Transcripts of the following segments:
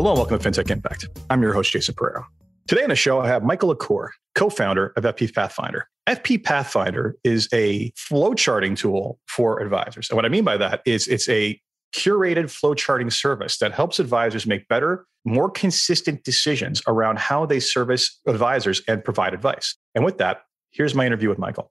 Hello and welcome to FinTech Impact. I'm your host, Jason Pereira. Today on the show, I have Michael LaCour, co-founder of FP Pathfinder. FP Pathfinder is a flowcharting tool for advisors. And what I mean by that is it's a curated flowcharting service that helps advisors make better, more consistent decisions around how they service advisors and provide advice. And with that, here's my interview with Michael.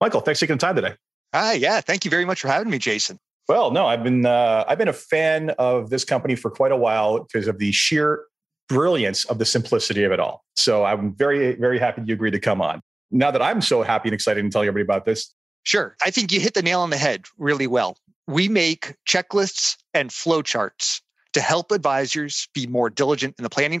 Michael, thanks for taking the time today. Hi, yeah. Thank you very much for having me, Jason. Well, no, I've been uh, I've been a fan of this company for quite a while because of the sheer brilliance of the simplicity of it all. So I'm very very happy you agreed to come on. Now that I'm so happy and excited to tell everybody about this. Sure, I think you hit the nail on the head really well. We make checklists and flowcharts to help advisors be more diligent in the planning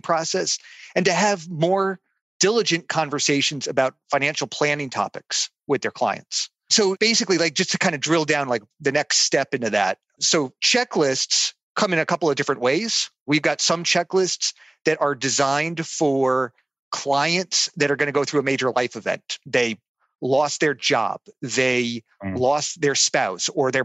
process and to have more diligent conversations about financial planning topics with their clients. So basically, like just to kind of drill down like the next step into that. So checklists come in a couple of different ways. We've got some checklists that are designed for clients that are going to go through a major life event. They lost their job, they mm. lost their spouse, or they're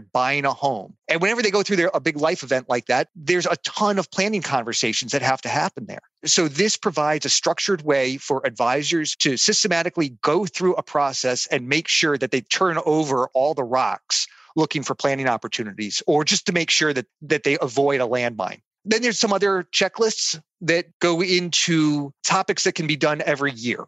buying a home. And whenever they go through their, a big life event like that, there's a ton of planning conversations that have to happen there. So, this provides a structured way for advisors to systematically go through a process and make sure that they turn over all the rocks looking for planning opportunities or just to make sure that, that they avoid a landmine. Then there's some other checklists that go into topics that can be done every year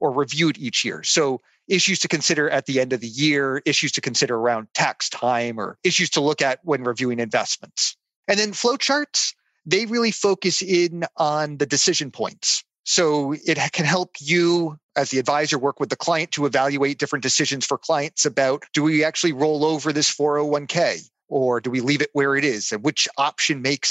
or reviewed each year. So issues to consider at the end of the year, issues to consider around tax time, or issues to look at when reviewing investments. And then flowcharts, they really focus in on the decision points. So it can help you as the advisor work with the client to evaluate different decisions for clients about do we actually roll over this 401k? or do we leave it where it is and which option makes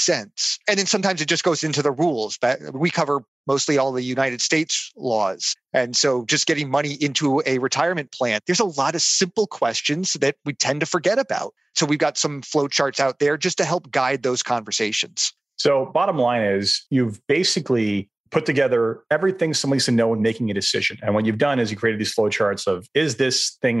sense and then sometimes it just goes into the rules but we cover mostly all the united states laws. And so just getting money into a retirement plan there's a lot of simple questions that we tend to forget about. So we've got some flow charts out there just to help guide those conversations. So bottom line is you've basically put together everything somebody needs to know in making a decision. And what you've done is you created these flowcharts of is this thing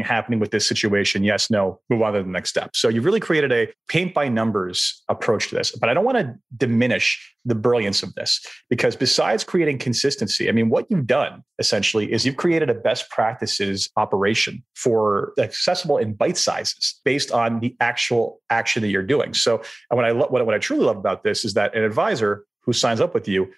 happening with this situation? Yes, no, move on to the next step. So you've really created a paint by numbers approach to this. But I don't want to diminish the brilliance of this because besides creating consistency, I mean, what you've done essentially is you've created a best practices operation for accessible in bite sizes based on the actual action that you're doing. So and what I lo- what, what I truly love about this is that an advisor who signs up with you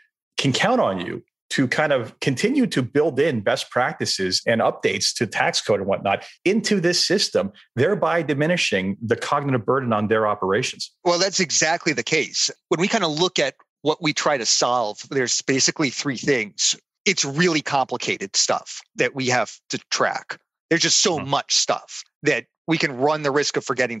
can count on you to kind of continue to build in best practices and updates to tax code and whatnot into this system, thereby diminishing the cognitive burden on their operations. Well, that's exactly the case. When we kind of look at what we try to solve, there's basically three things. It's really complicated stuff that we have to track. There's just so mm-hmm. much stuff that we can run the risk of forgetting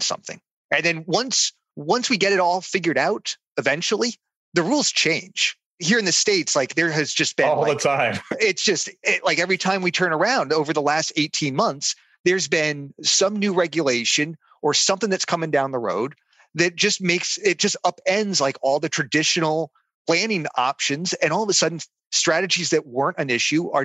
something. And then once once we get it all figured out, eventually, the rules change here in the states like there has just been all like, the time. it's just it, like every time we turn around over the last 18 months there's been some new regulation or something that's coming down the road that just makes it just upends like all the traditional planning options. And all of a sudden strategies that weren't an issue are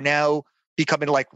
now becoming like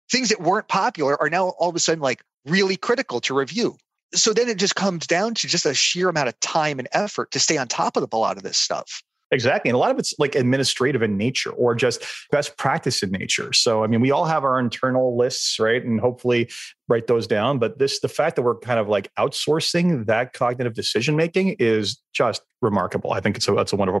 things that weren't popular are now all of a sudden like really critical to review. So then it just comes down to just a sheer amount of time and effort to stay on top of a lot of this stuff Exactly. And a lot of it's like administrative in nature or just best practice in nature. So, I mean, we all have our internal lists, right? And hopefully write those down. But this, the fact that we're kind of like outsourcing that cognitive decision making is just remarkable. I think it's a, that's a wonderful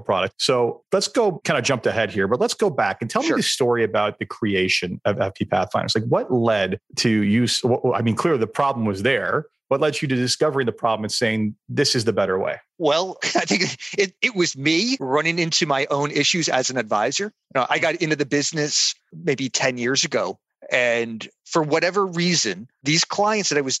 product. So let's go kind of jumped ahead here, but let's go back and tell sure. me the story about the creation of FP Pathfinders. Like what led to use, I mean, clearly the problem was there what led you to discovering the problem and saying this is the better way? Well, I think it, it was me running into my own issues as an advisor. You know, I got into the business maybe 10 years ago. And for whatever reason, these clients that I was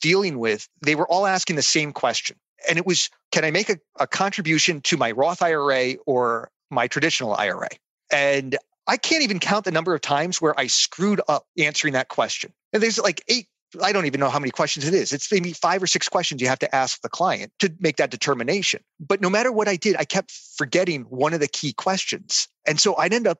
dealing with, they were all asking the same question. And it was, can I make a, a contribution to my Roth IRA or my traditional IRA? And I can't even count the number of times where I screwed up answering that question. And there's like eight I don't even know how many questions it is. It's maybe five or six questions you have to ask the client to make that determination. But no matter what I did, I kept forgetting one of the key questions. And so I'd end up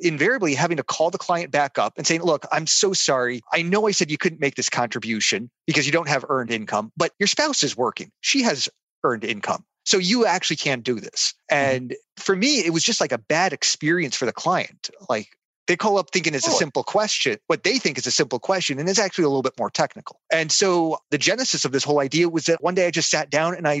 invariably having to call the client back up and saying, look, I'm so sorry. I know I said you couldn't make this contribution because you don't have earned income, but your spouse is working. She has earned income. So you actually can't do this. Mm-hmm. And for me, it was just like a bad experience for the client. Like they call up thinking it's a simple question, what they think is a simple question, and it's actually a little bit more technical. And so the genesis of this whole idea was that one day I just sat down and I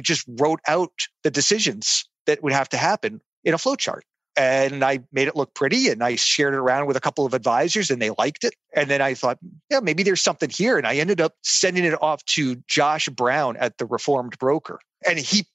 just wrote out the decisions that would have to happen in a flowchart. And I made it look pretty and I shared it around with a couple of advisors and they liked it. And then I thought, yeah, maybe there's something here. And I ended up sending it off to Josh Brown at the Reformed Broker. And he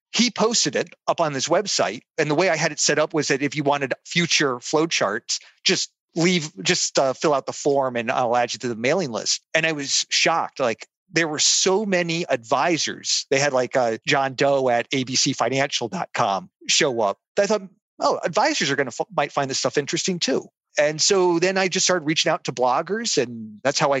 he posted it up on his website. And the way I had it set up was that if you wanted future flowcharts, just leave, just uh, fill out the form and I'll add you to the mailing list. And I was shocked. Like there were so many advisors. They had like uh, John Doe at abcfinancial.com show up. I thought, oh, advisors are going to f- might find this stuff interesting too. And so then I just started reaching out to bloggers, and that's how I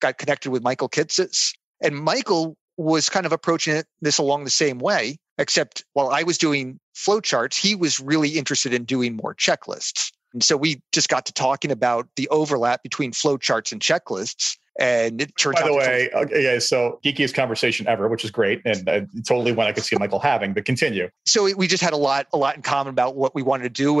got connected with Michael Kitces. And Michael was kind of approaching it this along the same way, except while I was doing flowcharts, he was really interested in doing more checklists. And so we just got to talking about the overlap between flowcharts and checklists. And it turned out By the way, okay, so geekiest conversation ever, which is great, and uh, totally one I could see Michael having. But continue. So we just had a lot, a lot in common about what we wanted to do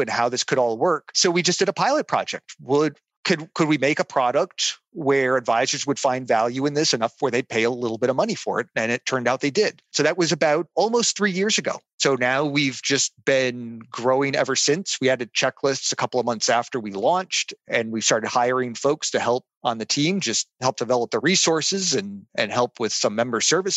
and how this could all work. So we just did a pilot project. Would could could we make a product where advisors would find value in this enough where they'd pay a little bit of money for it? And it turned out they did. So that was about almost three years ago. So now we've just been growing ever since. We added checklists a couple of months after we launched and we started hiring folks to help on the team just help develop the resources and and help with some member service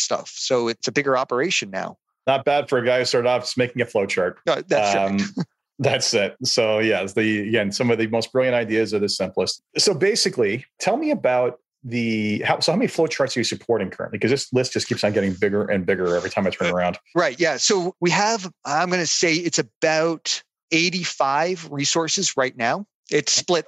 stuff. So it's a bigger operation now. Not bad for a guy who started off just making a flow chart. Uh, that's um, right. That's it. So yeah, the again, some of the most brilliant ideas are the simplest. So basically, tell me about the how so how many flowcharts are you supporting currently? Because this list just keeps on getting bigger and bigger every time I turn uh, around. Right. Yeah. So we have, I'm gonna say it's about 85 resources right now. It's split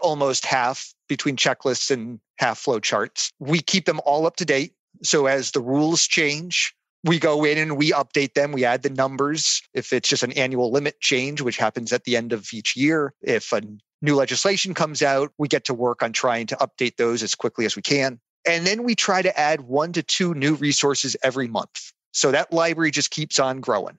almost half between checklists and half flowcharts. We keep them all up to date. So as the rules change, we go in and we update them. We add the numbers. If it's just an annual limit change, which happens at the end of each year, if a new legislation comes out, we get to work on trying to update those as quickly as we can. And then we try to add one to two new resources every month. So that library just keeps on growing.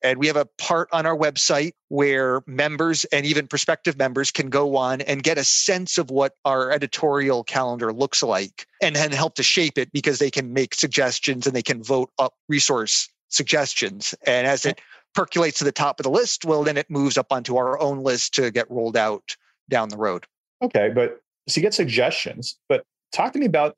And we have a part on our website where members and even prospective members can go on and get a sense of what our editorial calendar looks like and then help to shape it because they can make suggestions and they can vote up resource suggestions. And as it percolates to the top of the list, well, then it moves up onto our own list to get rolled out down the road. Okay. But so you get suggestions, but talk to me about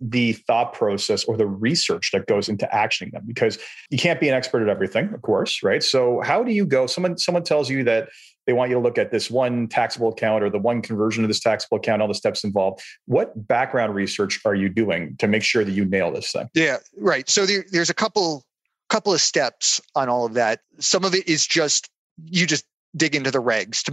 the thought process or the research that goes into actioning them because you can't be an expert at everything of course right? So how do you go someone someone tells you that they want you to look at this one taxable account or the one conversion of this taxable account all the steps involved. What background research are you doing to make sure that you nail this thing? Yeah right. So there, there's a couple couple of steps on all of that. Some of it is just you just dig into the regs to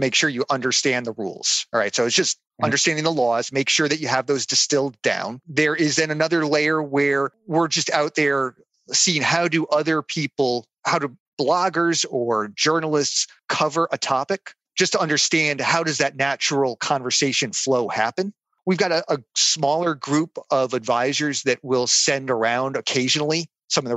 make sure you understand the rules all right? So it's just. Mm-hmm. understanding the laws, make sure that you have those distilled down. There is then another layer where we're just out there seeing how do other people, how do bloggers or journalists cover a topic? Just to understand how does that natural conversation flow happen. We've got a, a, smaller group of advisors that will send around occasionally some of the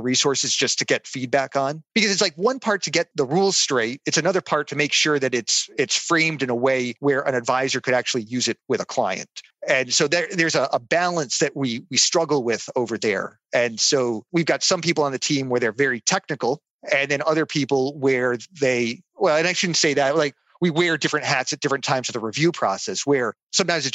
resources just to get feedback on because it's like one part to get the rules straight it's another part to make sure that it's it's framed in a way where an advisor could actually use it with a client. And so there, there's a, a balance that we we struggle with over there. And so we've got some people on the team where they're very technical and then other people where they well and i shouldn't say that like we wear different hats at different times of the review process where sometimes it's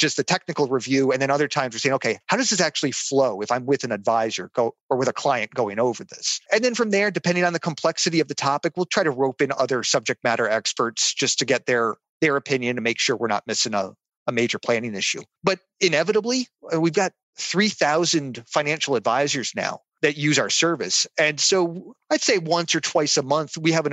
just the technical review and then other times we're saying okay how does this actually flow if i'm with an advisor go or with a client going over this? And then from there depending on the complexity of the topic we'll try to rope in other subject matter experts just to get their their opinion to make sure we're not missing a, a major planning issue. But inevitably uh, we've got 3000 financial advisors now that use our service. And so I'd say once or twice a month, we have an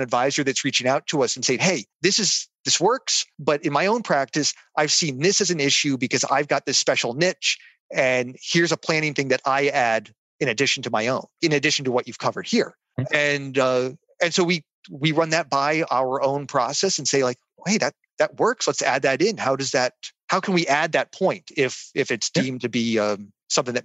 advisor that's reaching out to us and saying, Hey, this is this works. But in my own practice, I've seen this as an issue because I've got this special niche. And here's a planning thing that I add in addition to my own, in addition to what you've covered here. Mm-hmm. And uh, and so we we run that by our own process and say, like, hey, that that works. Let's add that in. How does that how can we add that point if if it's deemed yeah. to be um, something that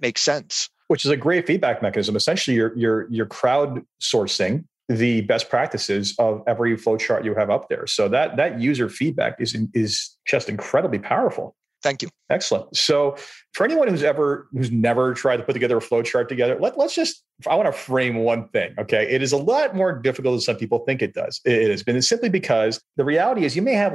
makes sense? Which is a great feedback mechanism. Essentially, you're you're you're crowdsourcing the best practices of every flow chart you have up there. So that that user feedback is is just incredibly powerful. Thank you. Excellent. So for anyone who's ever who's never tried to put together a flow chart together, let, let's just I want to frame one thing. Okay. It is a lot more difficult than some people think it does. It has been simply because the reality is you may have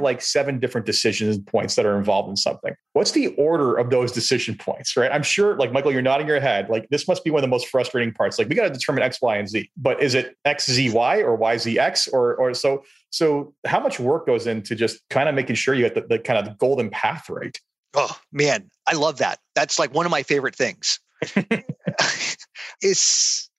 like seven different decision points that are involved in something. What's the order of those decision points? Right. I'm sure, like Michael, you're nodding your head. Like this must be one of the most frustrating parts. Like we got to determine X, Y, and Z. But is it X, Z, Y or Y, Z, X? Or or so so how much work goes into just kind of making sure you get the, the kind of the golden path right? Oh man, I love that. That's like one of my favorite things. is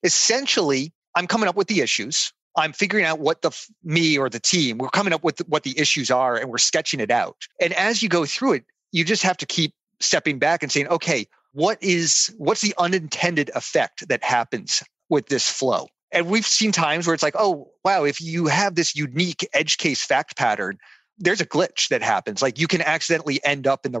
essentially I'm coming up with the issues. I'm figuring out what the me or the team we're coming up with what the issues are, and we're sketching it out. And as you go through it, you just have to keep stepping back and saying, okay, what is what's the unintended effect that happens with this flow? And we've seen times where it's like, oh wow, if you have this unique edge case fact pattern, there's a glitch that happens. Like you can accidentally end up in the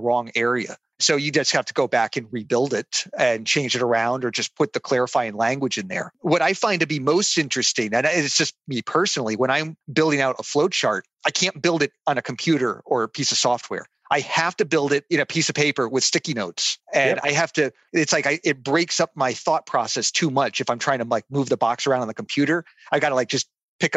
wrong area. So you just have to go back and rebuild it and change it around or just put the clarifying language in there. What I find to be most interesting, and it's just me personally, when I'm building out a flow chart, I can't build it on a computer or a piece of software. I have to build it in a piece of paper with sticky notes. And yep. I have to, it's like I, it breaks up my thought process too much if I'm trying to like move the box around on the computer. I got to like just pick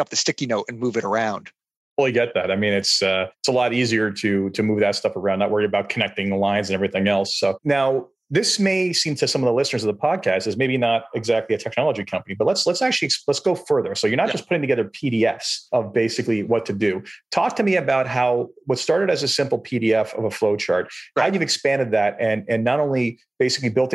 up the sticky note and move it around fully get that. I mean, it's uh, it's a lot easier to to move that stuff around, not worry about connecting the lines and everything else. So now this may seem to some of the listeners of the podcast as maybe not exactly a technology company, but let's let's actually let's go further. So you're not yeah. just putting together PDFs of basically what to do. Talk to me about how what started as a simple PDF of a flow chart, right. how you've expanded that and and not only basically built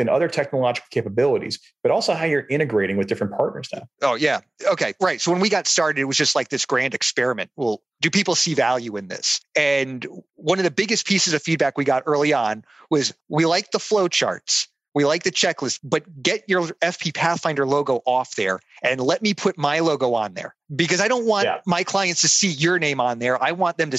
in other technological capabilities, but also how you're integrating with different partners now. Oh yeah. Okay. Right. So when we got started, it was just like this grand experiment. Well, do people see value in this? And one of the biggest pieces of feedback we got early on was we like the flow charts. We like the checklist, but get your FP Pathfinder logo off there and let me put my logo on there because I don't want yeah. my clients to see your name on there. I want them to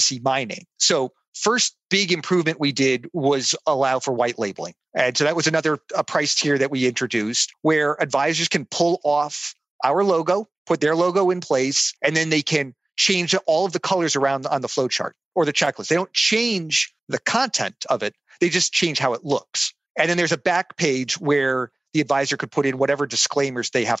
see my name. So first big improvement we did was allow for white labeling. And so that was another a price tier that we introduced where advisors can pull off our logo, put their logo in place, and then they can change all of the colors around on the flow chart or the checklist. They don't change the content of it, they just change how it looks. And then there's a back page where the advisor could put in whatever disclaimers they have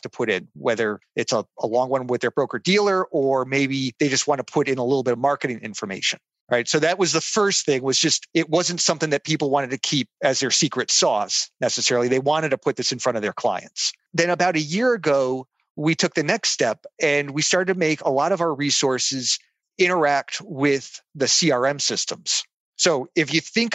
to put in, whether it's a, a long one with their broker dealer or maybe they just want to put in a little bit of marketing information right so that was the first thing was just it wasn't something that people wanted to keep as their secret sauce necessarily. They wanted to put this in front of their clients. Then about a year ago we took the next step and we started to make a lot of our resources interact with the crm systems. So if you think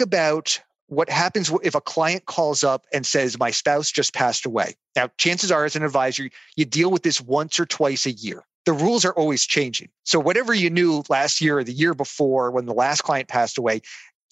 about what happens if a client calls up and says my spouse just passed away. Now chances are as an advisor you deal with this once or twice a year the rules are always changing. So whatever you knew last year or the year before when the last client passed away,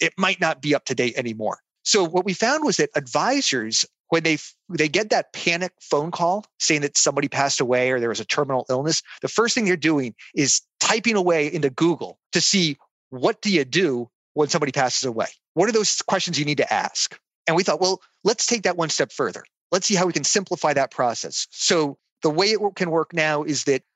it might not be up to date anymore. So what we found was that advisors when they they get that panic phone call saying that somebody passed away or there was a terminal illness, the first thing they're doing is typing away into Google to see what do you do when somebody passes away? What are those questions you need to ask? And we thought, well, let's take that one step further. Let's see how we can simplify that process. So the way it can work now is that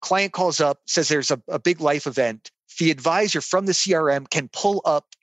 client calls up, says there's a, a big life event. The advisor from the CRM can pull up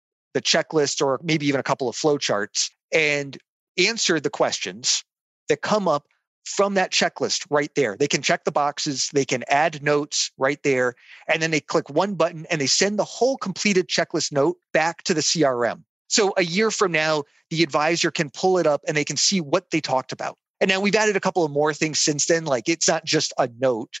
the checklist or maybe even a couple of flowcharts and answer the questions that come up from that checklist right there. They can check the boxes, they can add notes right there, and then they click one button and they send the whole completed checklist note back to the CRM. So a year from now, the advisor can pull it up and they can see what they talked about. And now we've added a couple of more things since then. Like it's not just a note,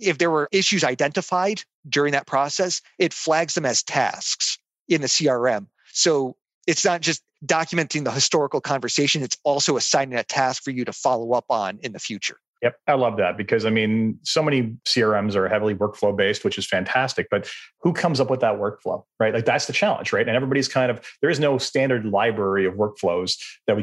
if there were issues identified during that process, it flags them as tasks in the CRM. So it's not just documenting the historical conversation, it's also assigning a task for you to follow up on in the future. Yep, I love that because I mean, so many CRMs are heavily workflow based, which is fantastic. But who comes up with that workflow, right? Like that's the challenge, right? And everybody's kind of there is no standard library of workflows that we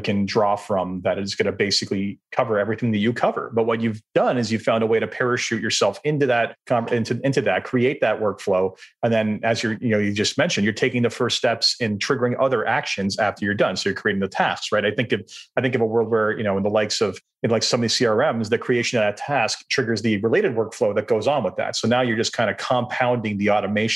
can draw from that is going to basically cover everything that you cover. But what you've done is you found a way to parachute yourself into that into into that, create that workflow, and then as you're you know you just mentioned, you're taking the first steps in triggering other actions after you're done. So you're creating the tasks, right? I think of I think of a world where you know in the likes of in like some of these CRMs, the creation of that task triggers the related workflow that goes on with that. So now you're just kind of compounding the automation,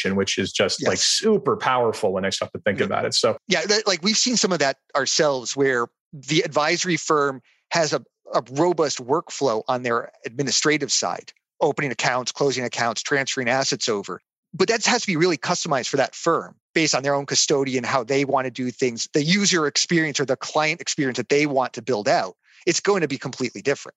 which is just yes. like super powerful when I start to think yeah. about it. So yeah, like we've seen some of that ourselves where the advisory firm has a, a robust workflow on their administrative side, opening accounts, closing accounts, transferring assets over. But that has to be really customized for that firm based on their own custodian, how they want to do things, the user experience or the client experience that they want to build out. It's going to be completely different.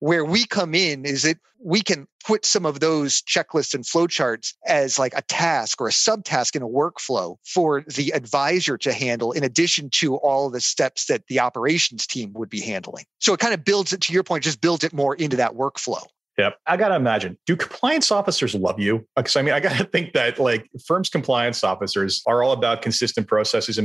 Where we come in is that we can put some of those checklists and flowcharts as like a task or a subtask in a workflow for the advisor to handle in addition to all the steps that the operations team would be handling. So it kind of builds it to your point, just builds it more into that workflow. Yep. I got to imagine, do compliance officers love you? Because I mean, I got to think that like firms' compliance officers are all about consistent processes and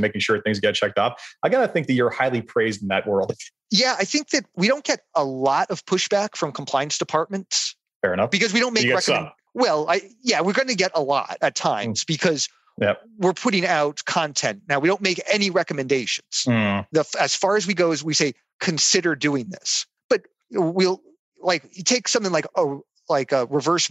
making sure things get checked off. I got to think that you're highly praised in that world. Yeah, I think that we don't get a lot of pushback from compliance departments. Fair enough. Because we don't make recommendations. Well, I yeah, we're going to get a lot at times mm. because Yep. We're putting out content. Now we don't make any recommendations. Mm. The, as far as we go, is we say consider doing this, but we'll like you take something like a like a reverse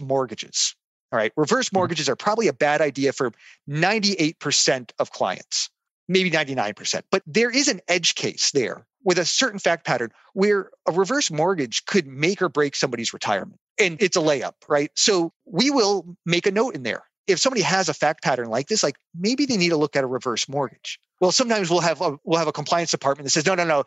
mortgages. All right, reverse mm-hmm. mortgages are probably a bad idea for 98% of clients, maybe 99%. But there is an edge case there with a certain fact pattern where a reverse mortgage could make or break somebody's retirement. And it's a layup, right? So we will make a note in there. If somebody has a fact pattern like this, like maybe they need to look at a reverse mortgage. Well sometimes we'll have a we'll have a compliance department that says no no no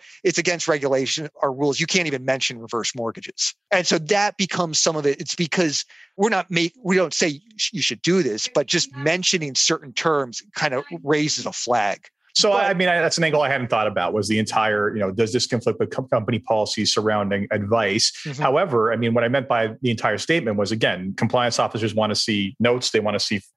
it's against regulation or rules. You can't even mention reverse mortgages. And so that becomes some of it. It's because we're not make we don't say you should do this but just mentioning certain terms kind of raises a flag so but, I mean, I, that's an angle I hadn't thought about. Was the entire, you know, does this conflict with company policies surrounding advice? Mm-hmm. However, I mean, what I meant by the entire statement was again, compliance officers want to see notes, they want to see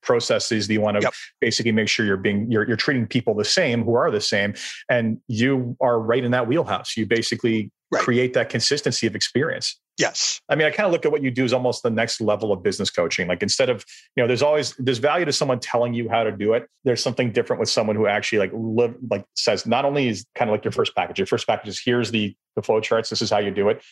processes, they want to yep. basically make sure you're being you're you're treating people the same who are the same, and you are right in that wheelhouse. You basically right. create that consistency of experience. Yes. I mean, I kind of look at what you do as almost the next level of business coaching. Like instead of, you know, there's always there's value to someone telling you how to do it. There's something different with someone who actually like live like says not only is kind of like your first package. Your first package is here's the the flow charts. This is how you do it.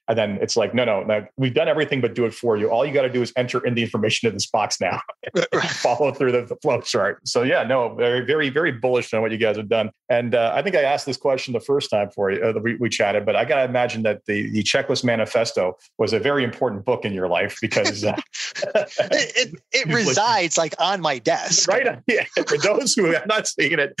And then it's like, no, no, no, we've done everything but do it for you. All you got to do is enter in the information in this box now, follow through the, the, flow chart. So yeah, no, very, very, very bullish on what you guys have done. And uh, I think I asked this question the first time for you, uh, we, we, chatted, but I got to imagine that the, the checklist manifesto was a very important book in your life because uh, it, it, it resides like on my desk. Right. Yeah. For those who have not seen it,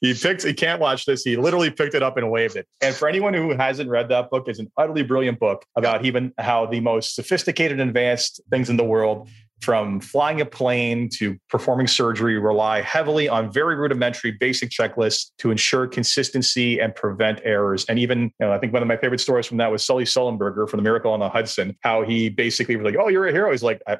he picked, he can't watch this. He literally picked it up and waved it. And for anyone who hasn't read that, book is an utterly brilliant book about even how the most sophisticated and advanced things in the world from flying a plane to performing surgery rely heavily on very rudimentary basic checklists to ensure consistency and prevent errors. And even, you know, I think one of my favorite stories from that was Sully Sullenberger from the Miracle on the Hudson, how he basically was like, Oh, you're a hero. He's like, I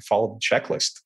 followed the checklist.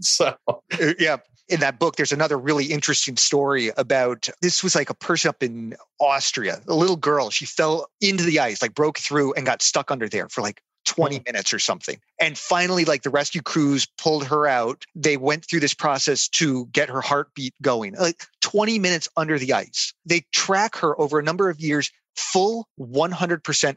so uh, yeah. In that book, there's another really interesting story about this was like a person up in Austria, a little girl. She fell into the ice, like broke through and got stuck under there for like 20 minutes or something. And finally, like the rescue crews pulled her out. They went through this process to get her heartbeat going, like 20 minutes under the ice. They track her over a number of years, full 100%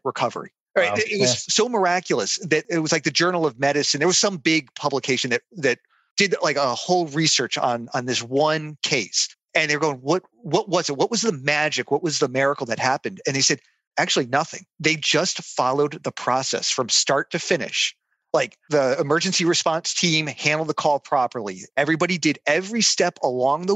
recovery. Right. Wow. It was yeah. so miraculous that it was like the Journal of Medicine. There was some big publication that that did like a whole research on on this one case. And they're going, what what was it? What was the magic? What was the miracle that happened? And they said actually nothing. They just followed the process from start to finish. Like the emergency response team handled the call properly. Everybody did every step along the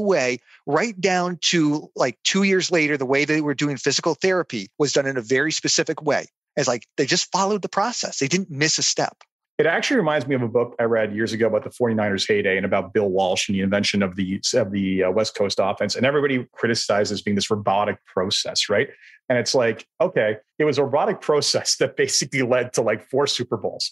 way, right down to like two years later, the way they were doing physical therapy was done in a very specific way. It's like they just followed the process. They didn't miss a step. It actually reminds me of a book I read years ago about the 49ers heyday and about Bill Walsh and the invention of the of the uh, West Coast offense. And everybody criticizes being this robotic process, right? And it's like, okay, it was a robotic process that basically led to like four Super Bowls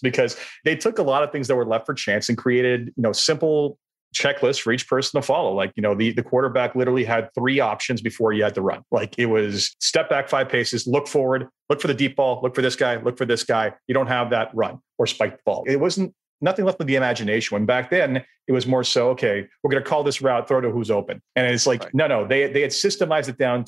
because they took a lot of things that were left for chance and created, you know, simple checklists for each person to follow. Like, you know, the, the quarterback literally had three options before you had to run. Like it was step back five paces, look forward, look for the deep ball, look for this guy, look for this guy. You don't have that run or spike the ball. It wasn't nothing left of the imagination. When back then it was more so, okay, we're going to call this route, throw to who's open. And it's like, right. no, no, they, they had systemized it down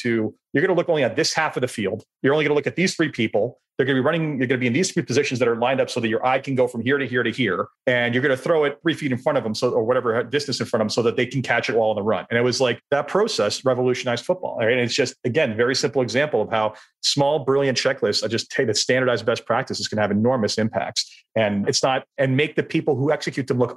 to you're going to look only at this half of the field. You're only going to look at these three people. They're going to be running, you're going to be in these three positions that are lined up so that your eye can go from here to here to here. And you're going to throw it three feet in front of them, so or whatever distance in front of them, so that they can catch it while on the run. And it was like that process revolutionized football. Right? And it's just, again, very simple example of how small, brilliant checklists, I just take that standardized best practices can have enormous impacts. And it's not, and make the people who execute them look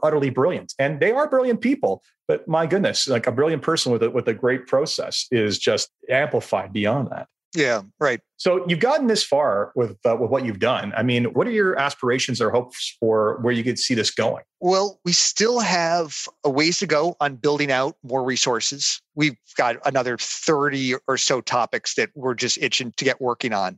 utterly brilliant. And they are brilliant people, but my goodness, like a brilliant person with a, with a great process is just amplified beyond that. Yeah, right. So you've gotten this far with uh, with what you've done. I mean, what are your aspirations or hopes for where you could see this going? Well, we still have a ways to go on building out more resources. We've got another 30 or so topics that we're just itching to get working on.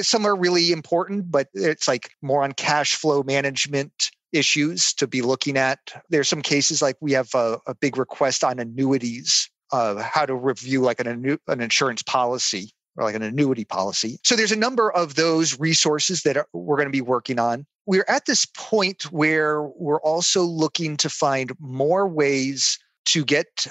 Some are really important, but it's like more on cash flow management, issues to be looking at. There's some cases like we have a, a big request on annuities, uh, how to review like an, an insurance policy or like an annuity policy. So there's a number of those resources that are, we're going to be working on. We're at this point where we're also looking to find more ways to get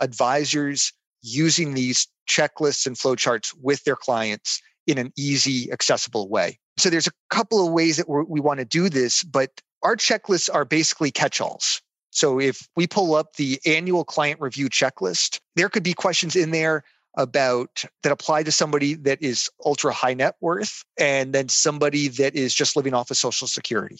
advisors using these checklists and flowcharts with their clients in an easy, accessible way. So there's a couple of ways that we want to do this, but our checklists are basically catch alls. So if we pull up the annual client review checklist, there could be questions in there about that apply to somebody that is ultra high net worth and then somebody that is just living off of social security.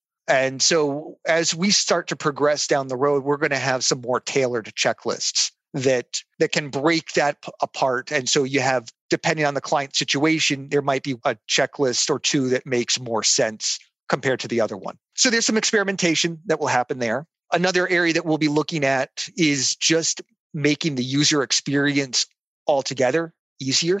And so as we start to progress down the road, we're going to have some more tailored checklists that that can break that p- apart. And so you have depending on the client situation there might be a checklist or two that makes more sense compared to the other one. So there's some experimentation that will happen there. Another area that we'll be looking at is just making the user experience altogether easier.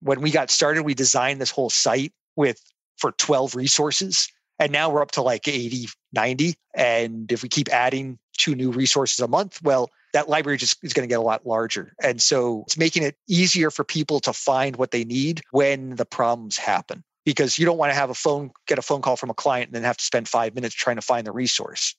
When we got started, we designed this whole site with for 12 resources. And now we're up to like 80, 90. And if we keep adding two new resources a month, well, that library just is going to get a lot larger. And so it's making it easier for people to find what they need when the problems happen. Because you don't want to have a phone, get a phone call from a client and then have to spend five minutes trying to find the resource.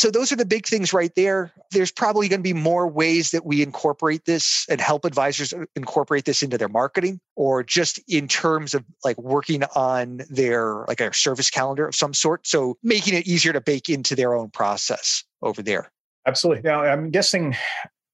So those are the big things right there. There's probably going to be more ways that we incorporate this and help advisors uh, incorporate this into their marketing or just in terms of like working on their like a service calendar of some sort. So making it easier to bake into their own process over there. Absolutely. Now, I'm guessing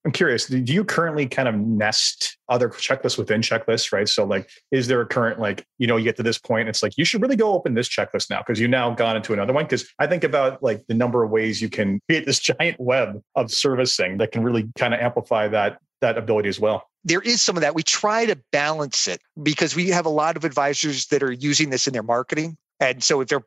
I'm curious, do you currently kind of nest other checklists within checklists, right? So like, is there a current, like, you know, you get to this point, it's like, you should really go open this checklist now because you now gone into another one. Cause I think about like the number of ways you can create this giant web of servicing that can really kind of amplify that, that ability as well there is some of that. We try to balance it because we have a lot of advisors that are using this in their marketing. And so if they're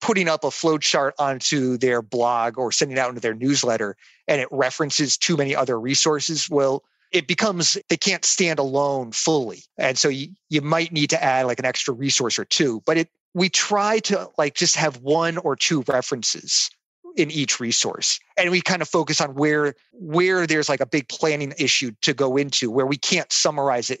putting up a flow chart onto their blog or sending out into their newsletter and it references too many other resources, well, it becomes they can't stand alone fully. And so you, you might need to add like an extra resource or two. But it we try to like just have one or two references in each resource and we kind of focus on where where there's like a big planning issue to go into where we can't summarize it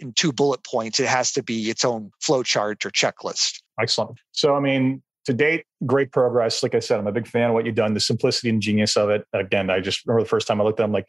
in two bullet points it has to be its own flow chart or checklist excellent so i mean to date, great progress. Like I said, I'm a big fan of what you've done, the simplicity and genius of it. Again, I just remember the first time I looked at it, I'm like,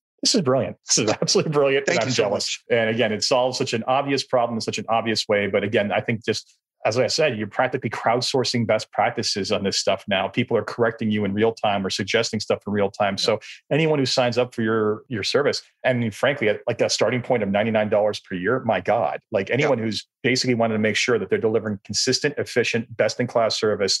this is brilliant. This is absolutely brilliant. Thank and I'm jealous. So and again, it solves such an obvious problem in such an obvious way. But again, I think just as I said, you're practically crowdsourcing best practices on this stuff now. People are correcting you in real time or suggesting stuff in real time. Yeah. So anyone who signs up for your your service, and frankly, at like a starting point of $99 per year, my God, like anyone yeah. who's basically wanted to make sure that they're delivering consistent, efficient, best in class service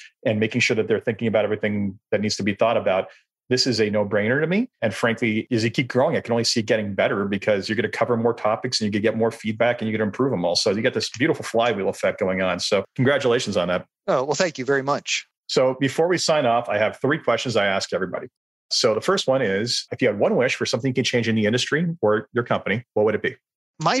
and making sure that they're thinking about everything that needs to be thought about this is a no brainer to me. And frankly, as you keep growing, I can only see it getting better because you're going to cover more topics and you can get more feedback and you're going to improve them all. So you get this beautiful flywheel effect going on. So congratulations on that. Oh, well, thank you very much. So before we sign off, I have three questions I ask everybody. So the first one is if you had one wish for something you can change in the industry or your company, what would it be? My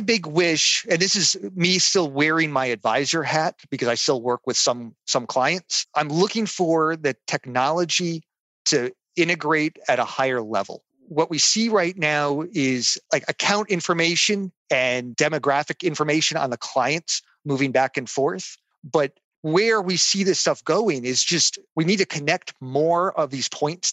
big wish, and this is me still wearing my advisor hat because I still work with some some clients. I'm looking for the technology to integrate at a higher level. What we see right now is like account information and demographic information on the clients moving back and forth. But where we see this stuff going is just we need to connect more of these points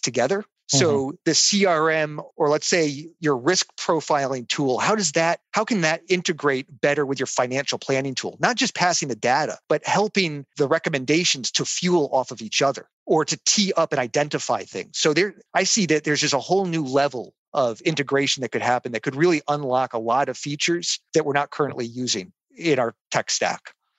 together So mm-hmm. the CRM or let's say your risk profiling tool, how does that, how can that integrate better with your financial planning tool? Not just passing the data, but helping the recommendations to fuel off of each other or to tee up and identify things. So there, I see that there's just a whole new level of integration that could happen that could really unlock a lot of features that we're not currently using in our tech stack.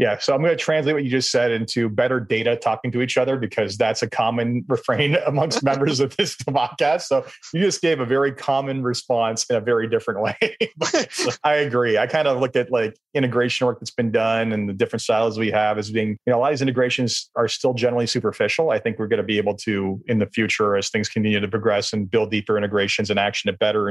Yeah, so I'm going to translate what you just said into better data talking to each other because that's a common refrain amongst members of this podcast. So you just gave a very common response in a very different way. I agree. I kind of look at like integration work that's been done and the different styles we have as being, you know, a lot of these integrations are still generally superficial. I think we're going to be able to in the future as things continue to progress and build deeper integrations and action it better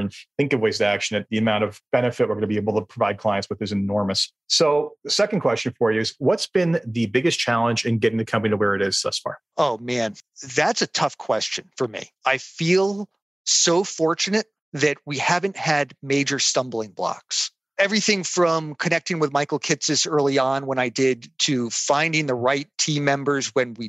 and think of ways to action it. The amount of benefit we're going to be able to provide clients with is enormous. So the second question for you is what's been the biggest challenge in getting the company to where it is thus far? Oh, man, that's a tough question for me. I feel so fortunate that we haven't had major stumbling blocks everything from connecting with Michael Kitces early on when I did to finding the right team members when we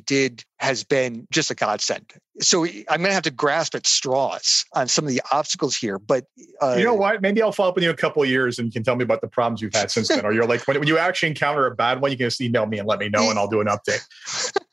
did has been just a godsend. So I'm going to have to grasp at straws on some of the obstacles here. But uh, you know what? Maybe I'll follow up with you in a couple of years and you can tell me about the problems you've had since then. or you're like, when, when you actually encounter a bad one, you can just email me and let me know and I'll do an update.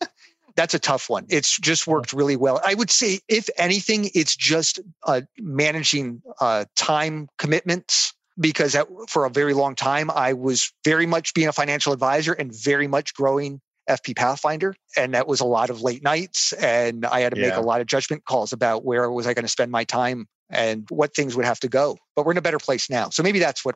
that's a tough one. It's just worked really well. I would say, if anything, it's just uh, managing uh, time commitments because for a very long time I was very much being a financial advisor and very much growing FP Pathfinder. And that was a lot of late nights. And I had to yeah. make a lot of judgment calls about where was I going to spend my time and what things would have to go. But we're in a better place now. So maybe that's what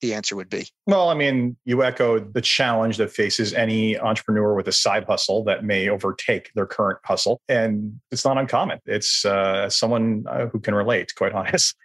the answer would be. Well, I mean, you echoed the challenge that faces any entrepreneur with a side hustle that may overtake their current hustle. And it's not uncommon. It's uh, someone uh, who can relate, quite honestly.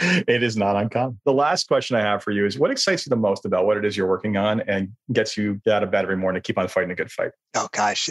it is not uncommon. The last question I have for you is what excites you the most about what it is you're working on and gets you out of bed every morning to keep on fighting a good fight? Oh, gosh.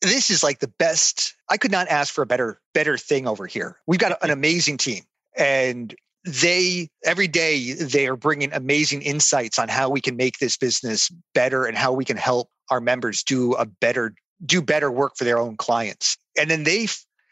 This is like the best. I could not ask for a better better thing over here. We've got an amazing team, and they every day they are bringing amazing insights on how we can make this business better and how we can help our members do a better do better work for their own clients. And then they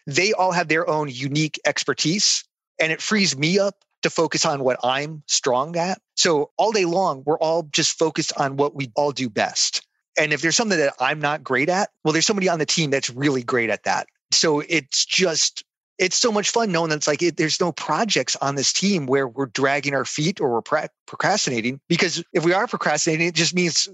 they all have their own unique expertise, and it frees me up to focus on what I'm strong at. So all day long, we're all just focused on what we all do best. And if there's something that I'm not great at, well, there's somebody on the team that's really great at that. So it's just, it's so much fun knowing that it's like it, there's no projects on this team where we're dragging our feet or we're pra- procrastinating. Because if we are procrastinating, it just means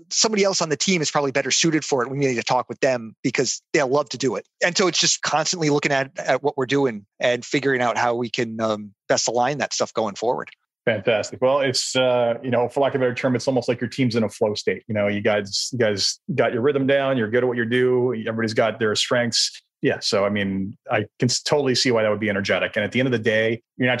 somebody else on the team is probably better suited for it. We need to talk with them because they'll love to do it. And so it's just constantly looking at, at what we're doing and figuring out how we can um, best align that stuff going forward. Fantastic. Well, it's uh, you know, for lack of a better term, it's almost like your team's in a flow state. You know, you guys, you guys got your rhythm down. You're good at what you do. Everybody's got their strengths. Yeah. So, I mean, I can totally see why that would be energetic. And at the end of the day, you're not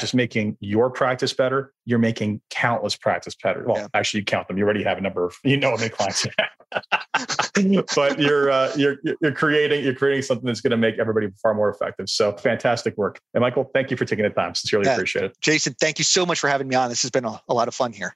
just making your practice better, you're making countless practice better. Well, yeah. actually, you count them. You already have a number of, you know, how many clients but you're uh, you're you're creating you're creating something that's going to make everybody far more effective. So fantastic work. And Michael, thank you for taking the time. Sincerely yeah. appreciate it. Jason, thank you so much for having me on. This has been a, a lot of fun here.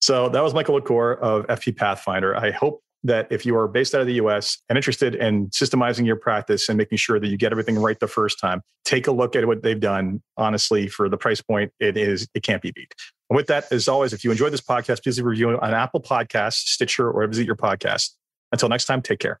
So that was Michael LaCour of FP Pathfinder. I hope that if you are based out of the US and interested in systemizing your practice and making sure that you get everything right the first time, take a look at what they've done. Honestly, for the price point, it is it can't be beat. And with that, as always, if you enjoyed this podcast, please leave a review on Apple Podcasts, Stitcher, or visit your podcast. Until next time, take care.